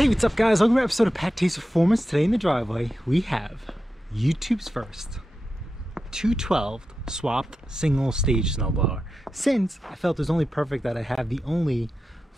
Hey, what's up guys? Welcome to episode of Pattay's Performance. Today in the driveway, we have YouTube's first 212 swapped single stage snowblower. Since I felt it was only perfect that I have the only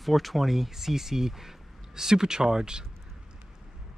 420cc supercharged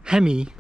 Hemi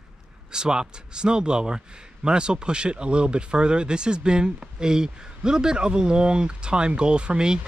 swapped snowblower, might as well push it a little bit further. This has been a little bit of a long time goal for me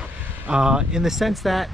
uh, in the sense that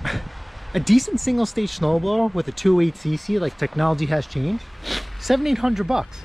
a decent single stage snowblower with a 208cc like technology has changed. 7800 bucks.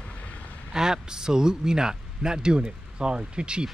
Absolutely not. Not doing it. Sorry too cheap.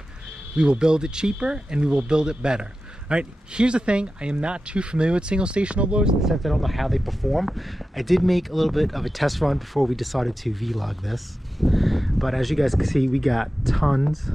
We will build it cheaper and we will build it better. All right here's the thing. I am not too familiar with single stage snowblowers in the sense i don't know how they perform. I did make a little bit of a test run before we decided to vlog this. But as you guys can see we got tons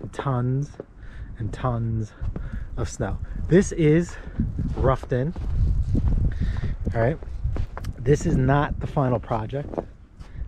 and tons and tons of snow. This is roughed in. All right. This is not the final project,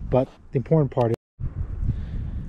but the important part is,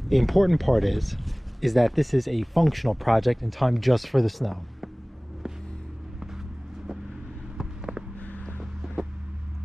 the important part is, is that this is a functional project in time just for the snow.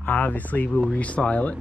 Obviously, we'll restyle it,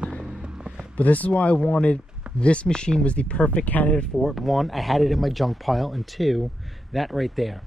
but this is why I wanted this machine was the perfect candidate for it. One, I had it in my junk pile, and two, that right there.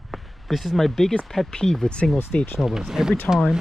This is my biggest pet peeve with single stage snowboards. Every time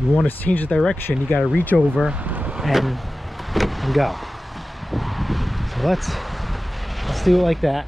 you want to change the direction, you got to reach over and, and go. So let's let's do it like that,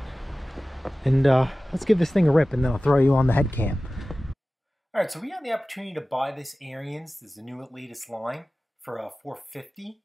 and uh, let's give this thing a rip, and then I'll throw you on the head cam. All right, so we had the opportunity to buy this Ariens. This is the new latest line for uh, 450.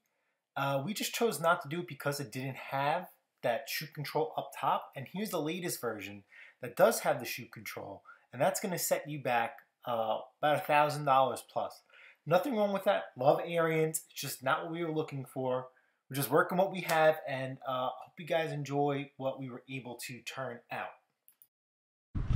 Uh, we just chose not to do it because it didn't have that chute control up top. And here's the latest version that does have the chute control. And that's going to set you back uh, about a $1,000 plus. Nothing wrong with that. Love Ariens. It's just not what we were looking for. We're just working what we have. And uh, hope you guys enjoy what we were able to turn out.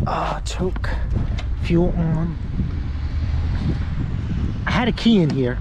Ah, choke. Fuel on. I had a key in here,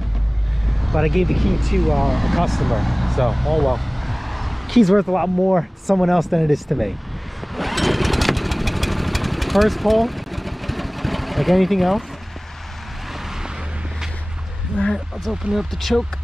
but I gave the key to uh, a customer. So, oh well key's worth a lot more to someone else than it is to me. First pull, like anything else. All right, let's open up the choke.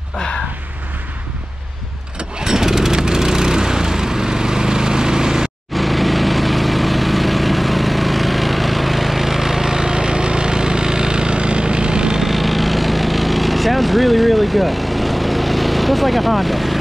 Sounds really, really good. Looks like a Honda.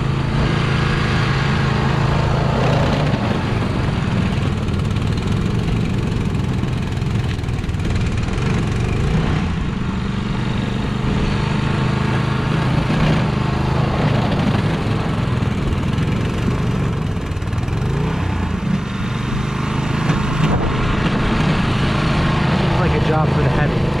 Job for the heavy.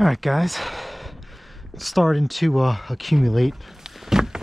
All right guys. Starting to uh, accumulate.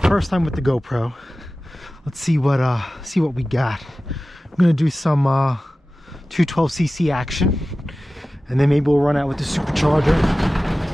First time with the GoPro. Let's see what uh see what we got. I'm gonna do some uh 212cc action and then maybe we'll run out with the supercharger.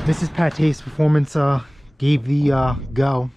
Mrs. Pattay's performance uh gave the uh go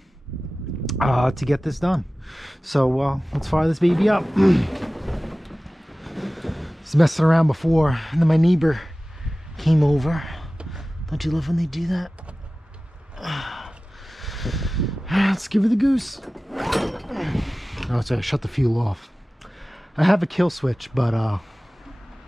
uh to get this done. So uh let's fire this baby up. Was messing around before, and then my neighbor came over. Don't you love when they do that? Let's give her the goose. Oh, sorry, shut the fuel off. I have a kill switch, but uh,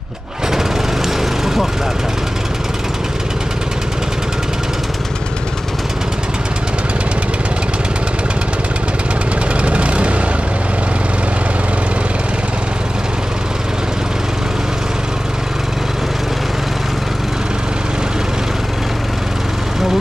we'll talk about that.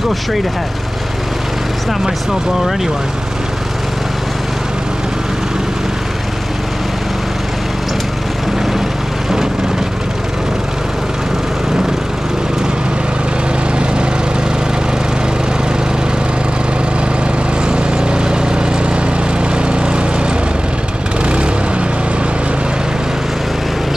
Go straight ahead. It's not my snowblower anyway.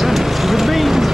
Let's give it beans.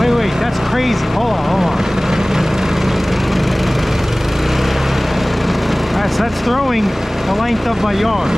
Wait, wait, that's crazy. Hold on, hold on. Alright, so that's throwing the length of my yard.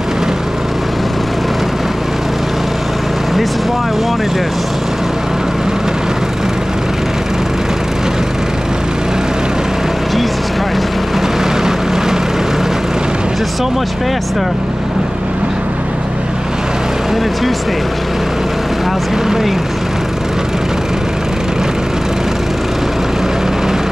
And this is why I wanted this. Jesus Christ. This is so much faster than a two-stage. Now it